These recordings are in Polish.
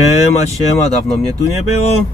Siema, siema, dawno mnie tu nie było.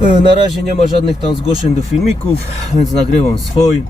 E, Na razie nie ma żadnych tam zgłoszeń do filmików, więc nagrywam swój.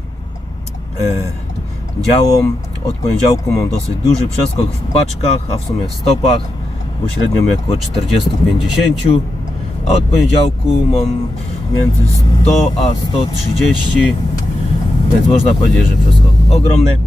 E, działom. Od poniedziałku mam dosyć duży przeskok w paczkach, a w sumie w stopach, bo średnio mi około 40-50. A od poniedziałku mam między 100 a 130, więc można powiedzieć, że przeskok ogromny.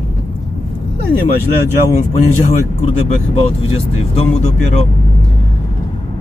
Ale nie ma źle, działam w poniedziałek, kurde, chyba o 20 w domu dopiero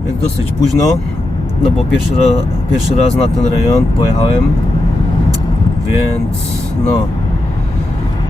więc dosyć późno, no bo pierwszy raz, pierwszy raz na ten rejon pojechałem, więc no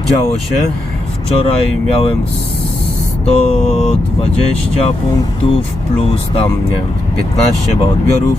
działo się. Wczoraj miałem 120 punktów plus tam nie wiem 15 chyba odbiorów,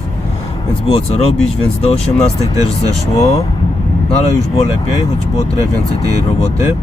więc było co robić, więc do 18 też zeszło, no ale już było lepiej, choć było trochę więcej tej roboty.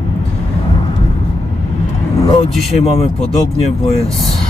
No dzisiaj mamy podobnie, bo jest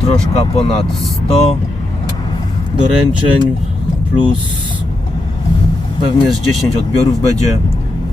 troszkę ponad 100 doręczeń plus pewnie z 10 odbiorów będzie,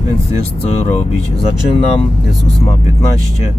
więc jest co robić. Zaczynam, jest 8.15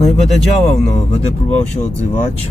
no i będę działał, no, będę próbował się odzywać.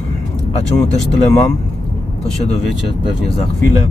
A czemu też tyle mam? To się dowiecie pewnie za chwilę.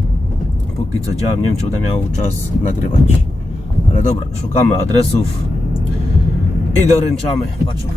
Póki co działam, nie wiem czy będę miał czas nagrywać. Ale dobra, szukamy adresów i doręczamy paczuchy.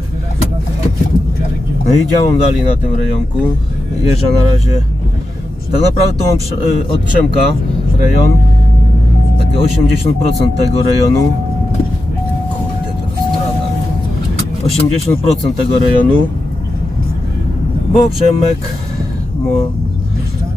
No i działam dalej na tym rejonku. Jeżdżę na razie. Tak naprawdę to mam y, od Przemka rejon. Takie 80% tego rejonu. Kurde, teraz strada. 80% tego rejonu. Bo Przemek ma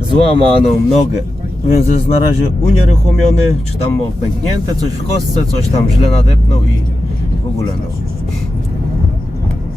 złamaną nogę. Więc jest na razie unieruchomiony, czy tam ma pęknięte coś w kostce, coś tam źle nadepnął i w ogóle no.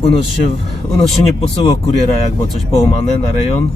U nas się, u nas się nie posyła kuriera jak ma coś połamane na rejon.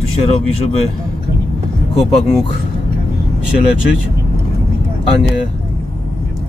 Tu się robi, żeby chłopak mógł się leczyć, a nie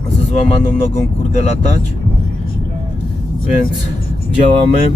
ze złamaną nogą kurde latać. Więc działamy.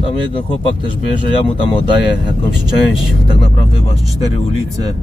Tam jeden chłopak też bierze, ja mu tam oddaję jakąś część, tak naprawdę z cztery ulice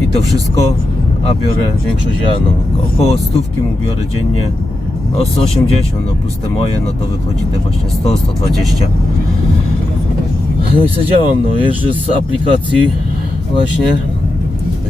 i to wszystko, a biorę większość ja, no około stówki mu biorę dziennie, no z 80, no plus te moje, no to wychodzi te właśnie 100, 120. No i co działam, no jeżdżę z aplikacji właśnie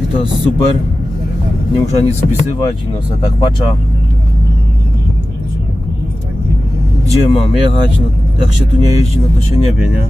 i to jest super, nie muszę nic wpisywać i no sobie tak patrzę gdzie mam jechać, no jak się tu nie jeździ, no to się nie wie, nie?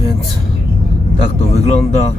Więc tak to wygląda.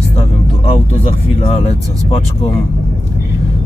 Stawiam tu auto za chwilę, lecę z paczką.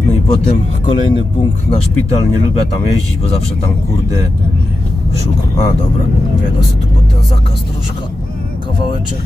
No i potem kolejny punkt na szpital. Nie lubię tam jeździć, bo zawsze tam kurde szukam. A dobra, wjadę sobie tu pod ten zakaz troszkę. Kawałeczek.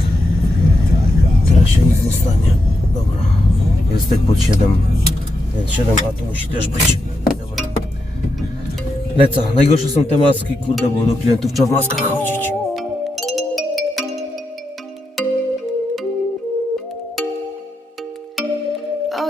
Tyle się nic nie stanie. Dobra, jest tak pod 7. Więc 7 a to musi też być. Dobra. Leca. Najgorsze są te maski, kurde, bo do klientów trzeba w maskach chodzić.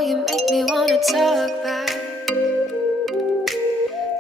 You make me wanna talk back.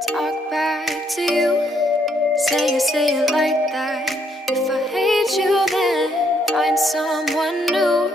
Talk back to you. Say it, say it like that. If I hate you, then find someone new.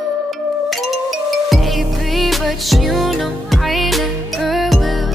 Baby, but you know I never will.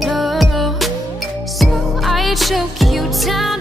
No. So I choke you down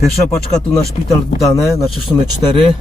Pierwsza paczka tu na szpital dane, znaczy w sumie cztery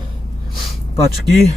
paczki.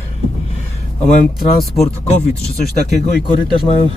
A mają transport COVID czy coś takiego i korytarz mają,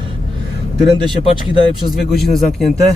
którędy się paczki daje przez dwie godziny zamknięte.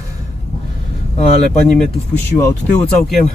Ale pani mnie tu wpuściła od tyłu całkiem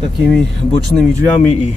takimi bocznymi drzwiami i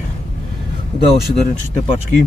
udało się doręczyć te paczki.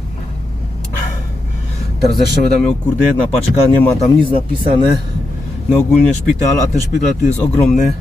Teraz jeszcze będę miał kurde jedna paczka, nie ma tam nic napisane. No ogólnie szpital, a ten szpital tu jest ogromny.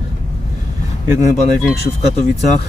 Jeden chyba największy w Katowicach.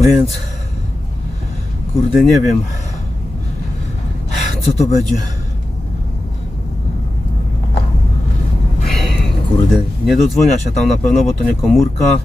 Więc kurde nie wiem co to będzie. Kurde, nie dodzwonia się tam na pewno, bo to nie komórka.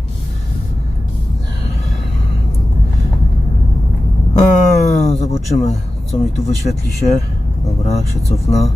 A, zobaczymy co mi tu wyświetli się. Dobra, się cofna.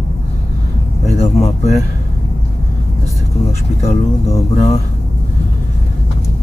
Wejdę w mapy. Tu na szpitalu, dobra.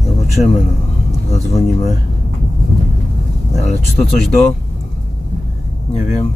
Zobaczymy, no. Zadzwonimy. Ale czy to coś do? Nie wiem.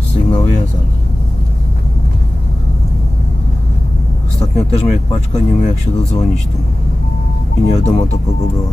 sygnał jest, ale... Ostatnio też miał paczka, nie miał jak się dodzwonić tu. I nie wiadomo do kogo była.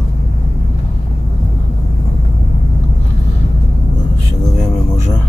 Zaraz się dowiemy może.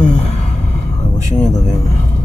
Ech, Albo się nie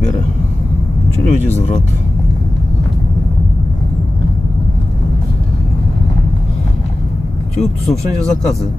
Odbiorę. Czyli będzie zwrot. Tu są wszędzie zakazy.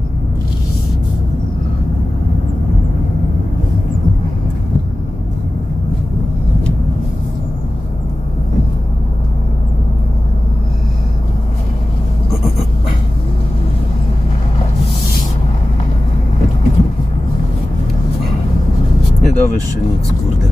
Nie dowiesz się nic, kurde.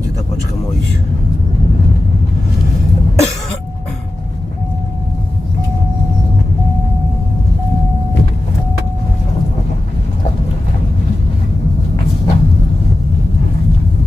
Gdzie ta paczka ma iść?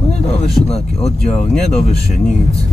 No nie dowiesz się na jaki oddział, nie dowiesz się nic.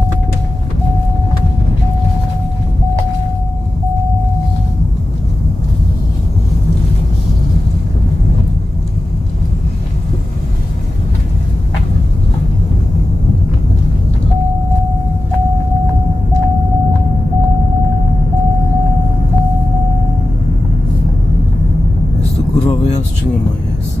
Jest tu kurwa wyjazd czy nie ma? Jest.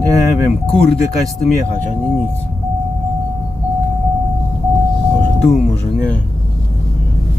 Nie wiem, kurde, kaj z tym jechać, ani nic. Może tu, może nie.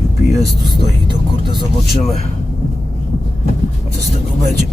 UPS tu stoi, to kurde zobaczymy. Co z tego będzie.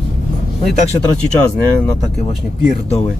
No i tak się traci czas, nie? Na takie właśnie pierdoły.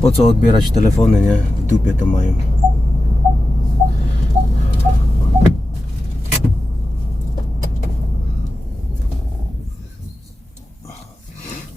Po co odbierać telefony, nie? W dupie to mają.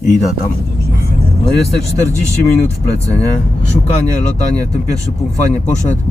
Idę tam. No jest tak 40 minut w plecy, nie? Szukanie, lotanie, ten pierwszy punkt fajnie poszedł,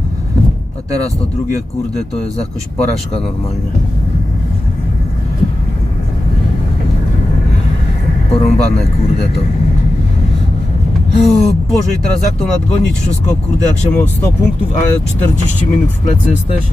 a teraz to drugie, kurde, to jest jakoś porażka normalnie. Porąbane, kurde, to. O Boże, i teraz jak to nadgonić wszystko, kurde, jak się ma 100 punktów, a 40 minut w plecy jesteś?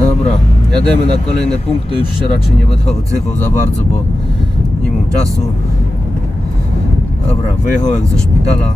Dobra, jademy na kolejne punkty, już się raczej nie będę odzywał za bardzo, bo mam czasu. Dobra, wyjechałem ze szpitala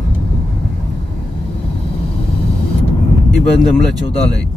i będę leciał dalej.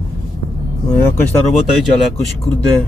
No jakaś ta robota idzie, ale jakoś kurde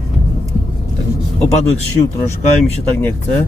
tak opadłych sił troszkę i mi się tak nie chce.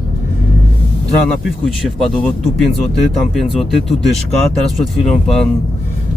Trochę na piwku dzisiaj wpadło, bo tu 5 zł, tam 5 zł, tu dyszka. Teraz przed chwilą pan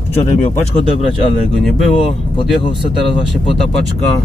wczoraj miał paczkę odebrać, ale go nie było. Podjechał sobie teraz właśnie po ta paczka.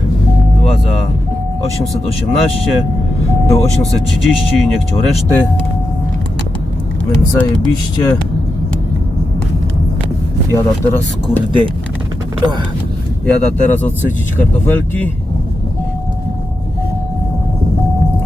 Była za 818, było 830 i nie chciał reszty. Więc zajebiście. Jada teraz kurde. Jada teraz odsycić kartofelki.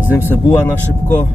Zjem se buła na szybko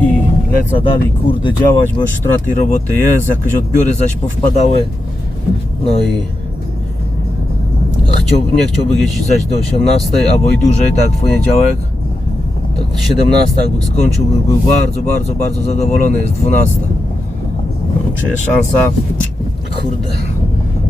i lecę dalej, kurde, działać, bo już straty roboty jest, jakieś odbiory zaś powpadały. No i chciał, nie chciałby jeździć zaś do 18 albo i dłużej, tak jak w poniedziałek. Tak 17 jakby skończył, by był bardzo, bardzo, bardzo zadowolony, jest 12. No, czy jest szansa? Kurde.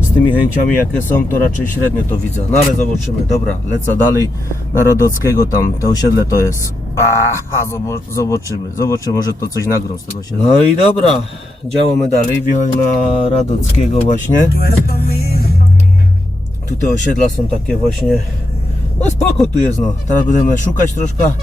Z tymi chęciami jakie są, to raczej średnio to widzę. No ale zobaczymy. Dobra, lecę dalej na Rodockiego, tam to osiedle to jest. Aha, zobaczymy. Zobaczymy, może to coś nagrą z tego osiedla. No i dobra, działamy dalej. Wjechałem na Radockiego właśnie. Tu te osiedla są takie właśnie. No spoko tu jest no. Teraz będziemy szukać troszkę,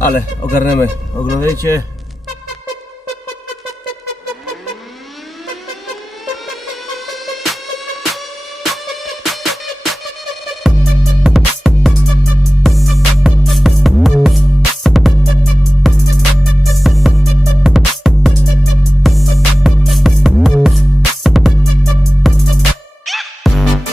ale ogarniemy. Oglądajcie.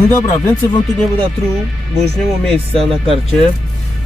No dobra, więcej wam tu nie będę truł, bo już nie ma miejsca na karcie.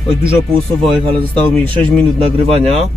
Choć dużo pousuwałych, ale zostało mi 6 minut nagrywania.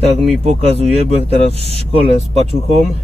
Tak mi pokazuje, jak teraz w szkole z paczuchą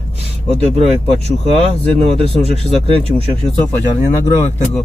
odebrałem paczucha z jednym adresem, że się zakręci, musiał się cofać, ale nie nagrałem tego,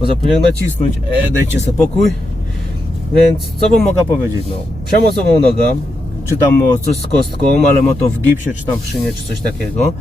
bo zapomniałem nacisnąć. E, dajcie sobie pokój. Więc co wam mogę powiedzieć? No, przemocową noga, czy tam o coś z kostką, ale ma to w gipsie, czy tam w szynie, czy coś takiego.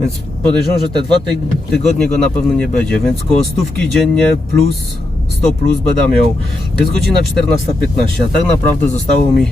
Więc podejrzewam, że te dwa tyg- tygodnie go na pewno nie będzie, więc koło stówki dziennie plus 100 plus będę miał. Jest godzina 14.15, a tak naprawdę zostało mi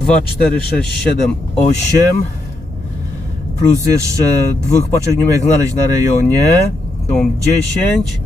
2, 4, 6, 7, 8 plus jeszcze dwóch paczek nie jak znaleźć na rejonie. To mam 10.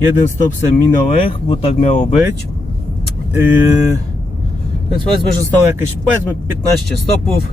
Jeden stop minąłem, bo tak miało być. Yy, więc powiedzmy, że zostało jakieś powiedzmy 15 stopów.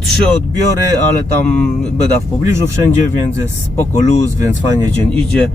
Trzy odbiory, ale tam beda w pobliżu wszędzie, więc jest spoko luz, więc fajnie dzień idzie.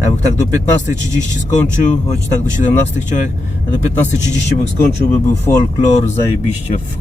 Jakbym tak do 15.30 skończył, choć tak do 17 chciałem, a do 15.30 bym skończył, by był folklor zajebiście w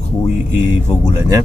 chuj i w ogóle, nie?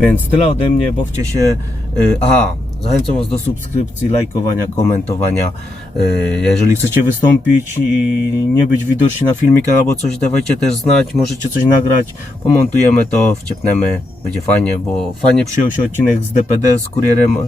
Więc tyle ode mnie, bawcie się. Yy, aha, zachęcam Was do subskrypcji, lajkowania, komentowania. Yy, jeżeli chcecie wystąpić i nie być widoczni na filmikach albo coś, dawajcie też znać, możecie coś nagrać, pomontujemy to, wciepnemy, będzie fajnie, bo fajnie przyjął się odcinek z DPD, z kurierem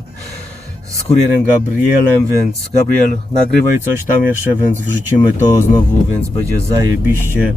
z kurierem Gabrielem, więc Gabriel nagrywaj coś tam jeszcze, więc wrzucimy to znowu, więc będzie zajebiście,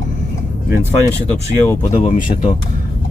więc fajnie się to przyjęło, podoba mi się to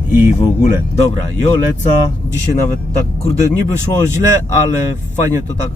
i w ogóle. Dobra, jo leca, dzisiaj nawet tak kurde niby szło źle, ale fajnie to tak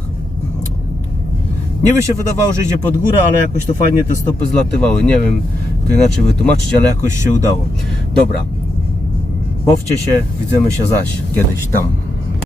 nie by się wydawało, że idzie pod górę, ale jakoś to fajnie te stopy zlatywały, nie wiem to inaczej wytłumaczyć, ale jakoś się udało. Dobra, bawcie się, widzimy się zaś kiedyś tam.